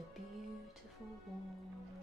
the beautiful warmth.